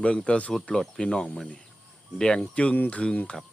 เบิ่งตะสุดรถพี่น้องมื้อนี้แดงจึงคึงครับ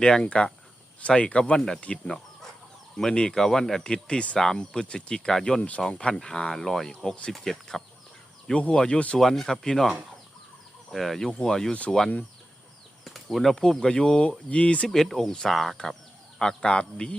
แดงกะใส่กับวันอาทิตย์เนาะเมื้อนี้ก็วันอาทิตย์ที่ 3 พฤศจิกายน 2567 ครับอยู่หัวอยู่สวนครับพี่น้องเอ่ออยู่หัวอยู่สวน อุณหภูมิก็อยู่ 21 องศาครับ อากาศดี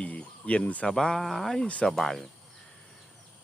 ดี เย็นสบายสบาย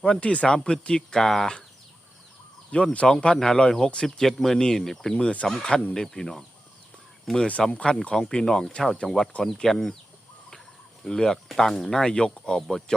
วันที่ 3 พฤศจิกา ย่น2567มื้อนี้นี่เป็นมือสำคัญเด้พี่น้อง มือสำคัญของพี่น้องชาวจังหวัดขอนแก่นเลือกตั้งนายกอบจ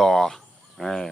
เออ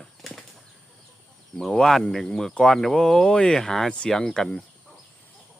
เมื่อว่านหนึ่งมือก่อนเนี่ยโอ้ยหาเสียงกัน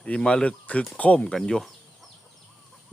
อีมาลึกคึกโค้มกันอยู่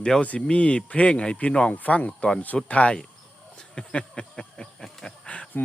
เดี๋ยวสิมีเพลงให้พี่น้องฟังตอนสุดท้าย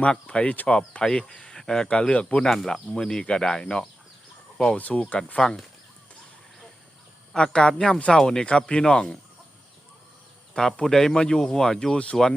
มักไผชอบไผก็เลือกผู้นั้นละ่ะมือนี้ก็ได้เนาะ เว้าสู้กันฟัง อากาศย่ำเศร้านี่ครับ พี่น้อง ถ้าผู้ใดมาอยู่หัวอยู่สวน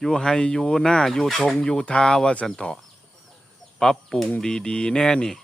อยู่ไฮอยู่หน้าอยู่ทงอยู่ทาวาสันเถาะปรับปรุงดีๆ แน่นี่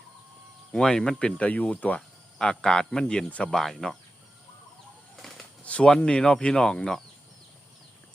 ง่วยมันเป็นตะยูตัว อากาศมันเย็นสบายเนาะสวนนี่เนาะพี่น้องเนาะ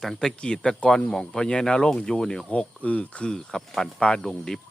ตั้งตะกี้ตะกอนหมองพญานาลงอยู่นี่หกอือคือขับปันป้าดงดิบ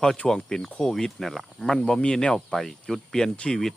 พราะช่วงเป็นโควิดนั่นแหละมันบ่มีแนวไปจุดเปลี่ยนชีวิต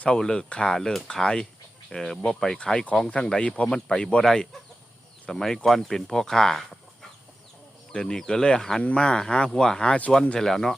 เศร้าเลิกค้าเลิกขายเออบ่ไปขายของทั้งใดเพราะมันไปบ่ได้สมัยก่อนเป็นพ่อค้าครับเดี๋ยวนี้ก็เลยหันมาหาหัวหาสวนใช่แล้วเนาะ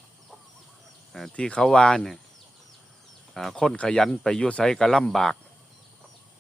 ที่เขาว่าเนี่ยคนขยันไปยู่ไสก็ลำบาก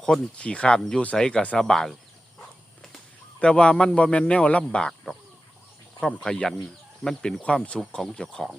คนขี่ข้านอยู่ไสก็สบายแต่ว่ามันบ่แม่นแนวลำบากดอกความขยัน มันเป็นความสุขของเจ้าของ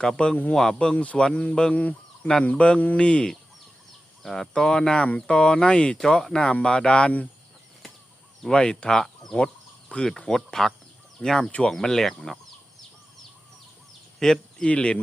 กับเบิงหัวเบิงสวนเบิงนั่นเบิงนี่ต่อต่อน้ำต่อในเจาะน้ำบาดาลไว้ทะหดพืชหดผักย่ามช่วงมันแหลกเนาะเฮ็ดอีเหลน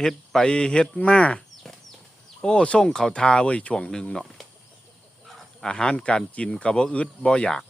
เฮ็ดไปเฮ็ดมาโอ้ส่งเขาทาไว้ยช่วงหนึ่งเนาะอาหารการกินก็บ่อึดบ่อยาก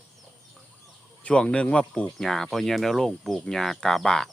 ช่วงหนึ่งว่าปลูกหญ้าเพราะเนี่ยนโรงปลูกหญ้ากาบาก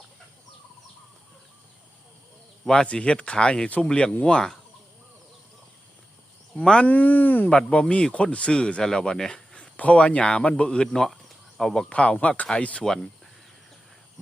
ว่าสิเฮ็ดขายให้ซุ่มเลี้ยงงัวมันบัดบ่มีคนซื้อซะแล้วบัดเนี่ยเพราะว่าหญ้ามันบ่อืดเนาะเอาบักพร้าวมาขายสวน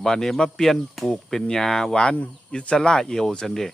บัดนี้มาเปลี่ยนปลูกเป็นหญ้าหวานอิสราเอลซั่นเด้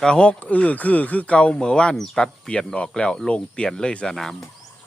กะฮกอื้อคือคือเก่าเมื่อวานตัดเปลี่ยนออกแล้วลงเตียนเลยสนาม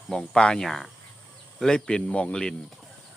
มองป่าหญ้า เลยเป็นมองลิน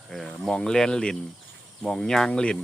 เออมองแลนลินมองยางลิน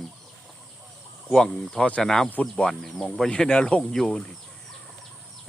กว้างทอสนามฟุตบอลนี่มองไปยังนลงอยู่นี่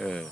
เออ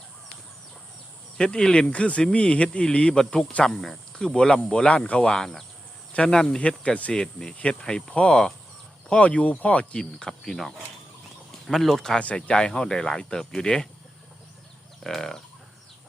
เฮ็ดอีลินคือสิมีเฮ็ดอีหลีบรรทุกซ้ำเนี่ยคือโบราณโบราณเขาว่าล่ะ ฉะนั้นเฮ็ดเกษตรนี่เฮ็ดให้พ่อพ่ออยู่พ่อกินครับพี่น้อง มันลดค่าใช้จ่ายเฮาได้หลายเติบอยู่เด้เอ่อ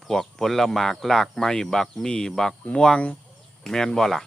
พวกผลหมากลากไม้บักมีบักม่วง แมนบ่ล่ะ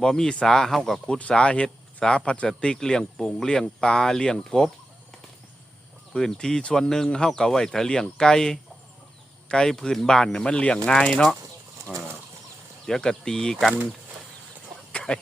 บ่มีสาเฮาก็ขุดสาเฮ็ดสาพลาสติกเลี้ยงปูงเลี้ยงปลาเลี้ยงกบ พื้นที่ส่วนหนึ่งเฮาก็ไว้ถ้าเลี้ยงไก่ไก่พื้นบ้านเนี่ยมันเลี้ยงง่ายเนาะเดี๋ยวก็ตีกันไก่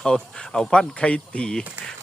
เอาเอาพันไข่ตี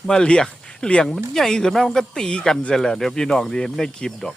มาเลี้ยงเลี้ยงมันใหญ่ขึ้นมามันก็ตีกันเสร็จแล้วเดี๋ยวพี่น้องดีเห็นในคลิปดอก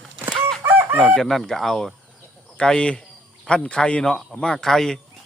นอกจากนั้นก็เอา ไก่พันไข่เนาะมาไข่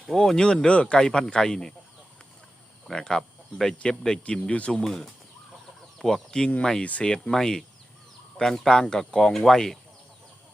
โอ้ยืนเด้อไก่พันไข่นี่นะครับ ได้เจ็บได้กินอยู่ซุมือ พวกกิ่งไม้เศษไม้ต่างๆกับกองไว้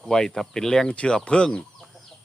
ไว้ถ้าเป็นแรงเชื้อเพลิง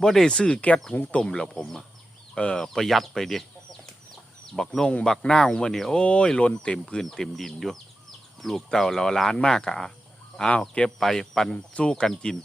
บ่ได้ซื้อแก๊สหุงต้มแล้วผมเออประหยัดไปดิบักนงบักน้าวมื่อนี่โอ้ยล้นเต็มพื้นเต็มดินอยู่ ลูกเต่าเราล้านมากอะอ้าวเก็บไปปันสู้กันกิน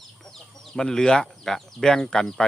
มันเหลือกะแบ่งกันไป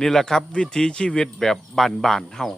นี่แหละครับ วิถีชีวิตแบบบ้านๆเฮา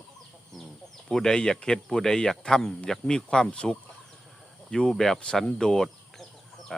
ผู้ใดอยากเฮ็ดผู้ใดอยากทำอยากมีความสุข อยู่แบบสันโดษอ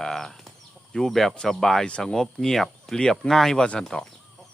อยู่แบบสบายสงบเงียบเรียบง่ายว่าสันตอก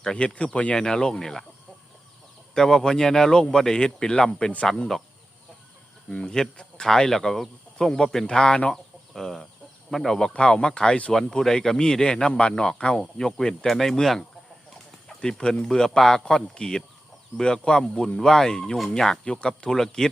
ก็เฮ็ดคือพ่อใหญ่นรกนี่แหละแต่ว่าพ่อใหญ่นรกบ่ได้เฮ็ดเป็นลำเป็นสันดอกเฮ็ดขายแล้วก็ส่งบ่เป็นท่าเนาะเออ มันเอาบักเผามาขายสวนผู้ใดก็มีเด้น้ำบานนอกเฮายกเว้นแต่ในเมือง ที่เพิ่นเบื่อปลาค่อนกีด เบื่อความบุญไหวยุ่งยากอยู่กับธุรกิจ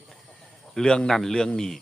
เรื่องนั่นเรื่องนี่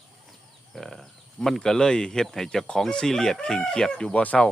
มันก็เลยเฮ็ดให้เจ้าของซีเรียสเคร่งเครียดอยู่บ่เศร้า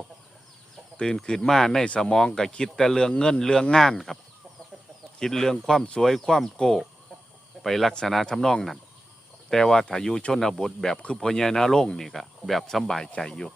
ตื่นขึ้นมาในสมองก็คิดแต่เรื่องเงินเรื่องงานครับ คิดเรื่องความสวยความโก้ไปลักษณะทำนองนั้นแต่ว่าถ้าอยู่ชนบทแบบคือพญานาลงนี่ก็แบบสบายใจอยู่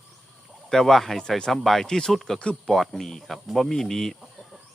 แต่ว่าให้ใส่สบายที่สุดก็คือปอดหนีครับบ่มีหนี้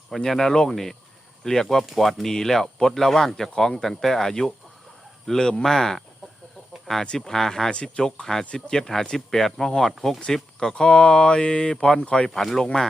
พญานาลงนี่เรียกว่าปลอดหนีแล้วปลดระว่างจากของตั้งแต่อายุเริ่มมาหาสิบหาหาสิบจกหาสิบเจ็ดหาสิบแปดมาหอดหกสิบก็ค่อยพรค่อยผันลงมา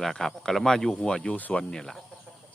แหละครับก็ละมาอยู่หัวอยู่สวนเนี่ยล่ะ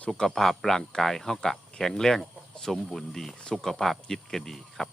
สุขภาพร่างกายเฮากะแข็งแรงสมบูรณ์ดี สุขภาพจิตก็ดีครับ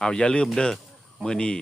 เอาอย่าลืมเด้อมื้อนี้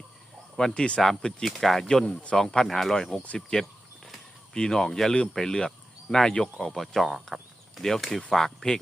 วันที่ 3 พฤศจิกายน 2567 พี่น้องอย่าลืมไปเลือก นายกอบจครับ เดี๋ยวสิฝากเพลง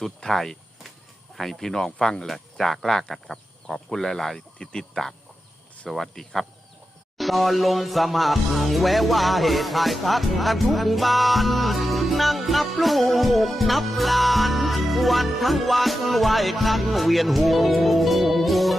สุดท้ายให้พี่น้องฟังและจากลากันครับ ขอบคุณหลาย ๆ ที่ติดตาม สวัสดีครับ ตอนลงสมัครแวะว่าให้ถ่ายทักกันทุกบ้าน นั่งนับลูกนับลาน วันทั้งวันไหวกันเวียนหัว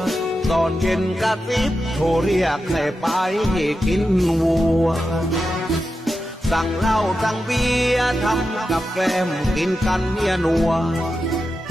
ตอนเย็นกระซิบโทรเรียกให้ไปกินวัว สั่งเหล้าสั่งเบียร์ทำกับแกล้มกินกันเนี่ยนัว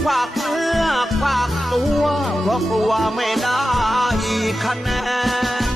ฝากเนื้อฝากตัวเพราะกลัวไม่ได้คะแนน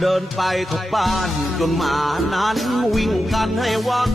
เดินไปทุกบ้านจนหมานั้นวิ่งกันให้วัน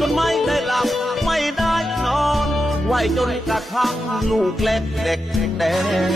จนไม่ได้หลับไม่ได้นอนไหวจนกระทั่งลูกเล็กเด็กแดง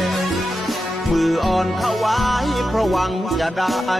มืออ่อนถวายเพราะหวังจะได้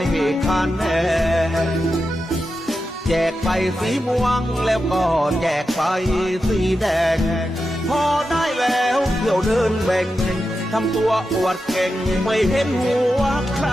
คะแนน แจกไปสีม่วงแล้วก็แจกไปสีแดง พอได้แล้วเที่ยวเดินแบ่งทำตัวอวดเก่งไม่เห็นหัวใคร